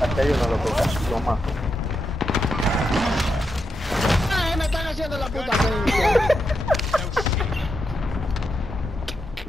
Aquí hay uno, loco. Lo mato. Ay, me están haciendo la puta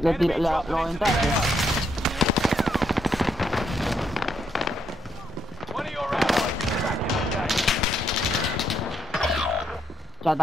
Le tiré, la, lo aventaste. One